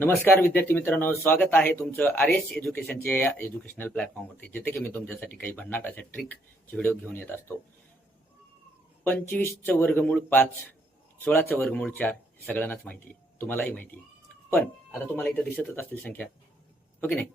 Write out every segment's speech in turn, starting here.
नमस्कार विद्यार्थी मित्रांनो. स्वागत आहे तुमचं आर एस एज्युकेशनच्या या एज्युकेशनल प्लॅटफॉर्मवरती जिथे की मी तुमच्यासाठी काही भन्नाट अशा ट्रिकचे व्हिडिओ घेऊन येत असतो. पंचवीसचं वर्गमूळ पाच सोळाचं वर्गमूळ चार सगळ्यांनाच माहिती आहे. तुम्हालाही माहिती आहे. पण आता तुम्हाला इथं दिसतच असतील संख्या. हो की नाही?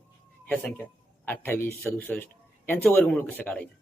ह्या संख्या अठ्ठावीस सदुसष्ट यांचं वर्गमूळ कसं काढायचं?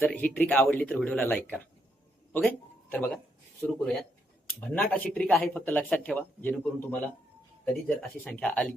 तर ही ट्रिक आवडली तर व्हिडिओला लाईक करा. ओके? तर बघा सुरू करूयात भन्नाट अशी ट्रिक आहे फक्त लक्षात ठेवा. जेणेकरून तुम्हाला कधी जर अशी संख्या आली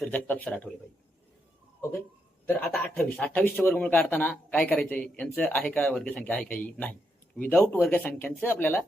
तर जगतात सर आठवले पाहिजे. ओके तर आता अठ्ठावीस. अठ्ठावीसचं वर्गमूळ काढताना काय करायचंय? यांचं आहे का वर्गसंख्या आहे काही नाही. विदाऊट वर्गसंख्यांचं आपल्याला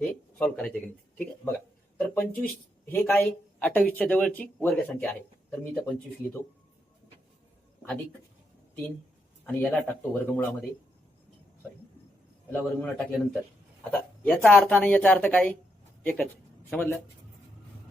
हे सॉल्व्ह करायचे गणित. ठीक आहे? बघा. तर पंचवीस हे काय? अठ्ठावीसच्या जवळची वर्गसंख्या आहे. तर मी तर पंचवीस लिहितो. अधिक तीन. आणि याला टाकतो वर्गमुळामध्ये. सॉरी याला वर्गमुळात टाकल्यानंतर. आता याचा अर्थ आणि याचा अर्थ काय? एकच. समजलं?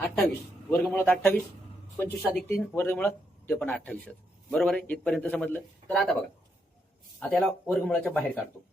अठ्ठावीस. वर्गमुळात अठ्ठावीस पंचवीस अधिक तीन वर्गमुळात ते पण अठ्ठावीसच. बरोबर आहे? इथपर्यंत समजलं? तर आता बघा. आता याला वर्गमुळाच्या बाहेर काढतो.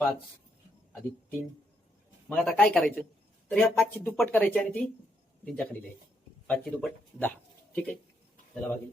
पाच अधिक तीन. मग आता काय करायचं? तर या पाचची दुप्पट करायची आणि ती तीनच्या खाली लिहायची. पाचची दुप्पट दहा. ठीक आहे? त्याला बाकी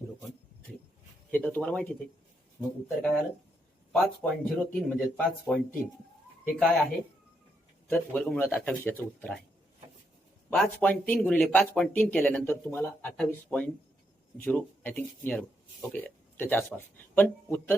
झिरो पॉईंट थ्री हे तर तुम्हाला माहितीच आहे. मग उत्तर काय आलं? पाच पॉईंट झिरो तीन म्हणजे पाच पॉईंट तीन. हे काय आहे? तर वर्गमुळात अठ्ठावीस याचं उत्तर आहे. पाच पॉईंट तीन गुणिले पाच पॉईंट तीन केल्यानंतर तुम्हाला अठ्ठावीस point zero I think near okay त्याच्या आसपास. पण उत्तर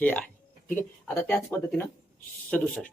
हे आहे. ठीक आहे? आता त्याच पद्धतीनं सदुसष्ट.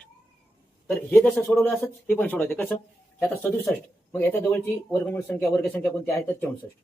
तर हे जसं सोडवलं असंच हे पण सोडवायचं. कसं? हे आता सदुसष्ट. मग याच्या जवळची वर्गमूळ संख्या वर्गसंख्या कोणती आहे? तर चौसष्ट.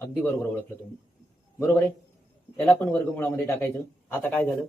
अगदी बरोबर ओळखलं तुम्ही. बरोबर आहे? त्याला पण वर्गमुळामध्ये टाकायचं. आता काय झालं?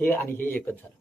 हे आणि हे एकच झालं.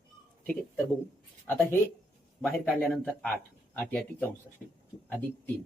ठीक आहे? तर बघू. आता हे बाहेर काढल्यानंतर आठ. आठ या चौसष्ट अधिक तीन.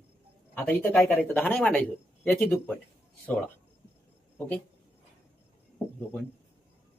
आता इथं काय करायचं? दहा नाही मांडायचं. याची दुप्पट. सोळा. Okay? Zero point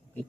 okay?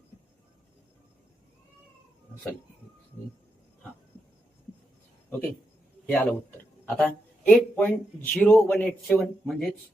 Sorry. हा. ओके? हे आलं उत्तर. आता eight point zero one eight seven म्हणजेच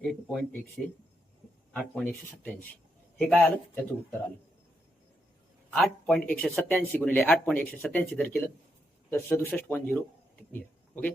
एट पॉईंट एकशे आठ पॉईंट एकशे सत्याऐंशी हे काय आलं? त्याचं उत्तर आलं. आठ पॉईंट एकशे सत्याऐंशी गुणिले आठ पॉईंट एकशे सत्याऐंशी जर केलं तर सदुसष्ट पॉईंट झिरो ओके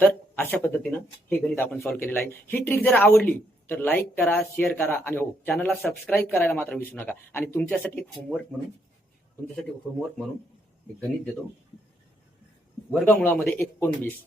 तर अशा पद्धतीनं हे गणित आपण सॉल्व्ह केलेलं आहे. ही ट्रिक जर आवडली तर लाईक करा शेअर करा आणि हो चॅनलला सबस्क्राईब करायला मात्र विसरू नका. आणि तुमच्यासाठी एक होमवर्क म्हणून तुमच्यासाठी होमवर्क म्हणून एक गणित देतो. वर्गमुळामध्ये एकोणवीस.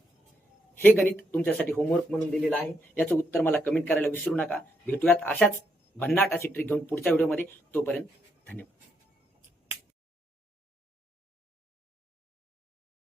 हे गणित तुमच्यासाठी होमवर्क म्हणून दिलेलं आहे. याचं उत्तर मला कमेंट करायला विसरू नका. भेटूयात अशाच भन्नाट अशी ट्रिक घेऊन पुढच्या व्हिडिओमध्ये तोपर्यंत धन्यवाद.